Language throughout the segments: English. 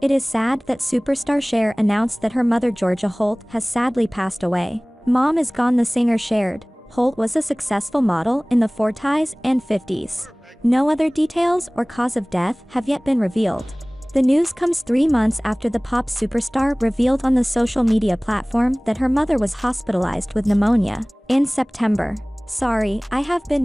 It is sad that superstar Cher announced that her mother Georgia Holt has sadly passed away. Mom is gone the singer shared. Holt was a successful model in the 40s and 50s. No other details or cause of death have yet been revealed. The news comes three months after the pop superstar revealed on the social media platform that her mother was hospitalized with pneumonia. In September. Sorry, I have been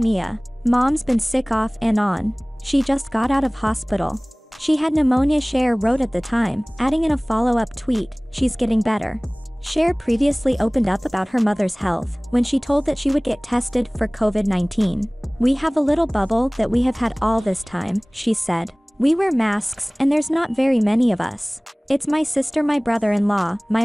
Mia. Mom's been sick off and on. She just got out of hospital. She had pneumonia Cher wrote at the time, adding in a follow-up tweet, she's getting better. Cher previously opened up about her mother's health when she told that she would get tested for COVID-19. We have a little bubble that we have had all this time, she said. We wear masks and there's not very many of us. It's my sister my brother-in-law, my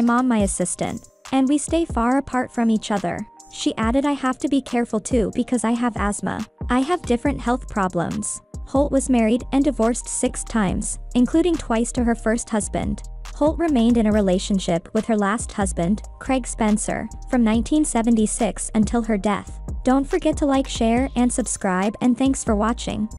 mom my assistant. And we stay far apart from each other. She added I have to be careful too because I have asthma. I have different health problems. Holt was married and divorced six times, including twice to her first husband. Holt remained in a relationship with her last husband, Craig Spencer, from 1976 until her death. Don't forget to like share and subscribe and thanks for watching.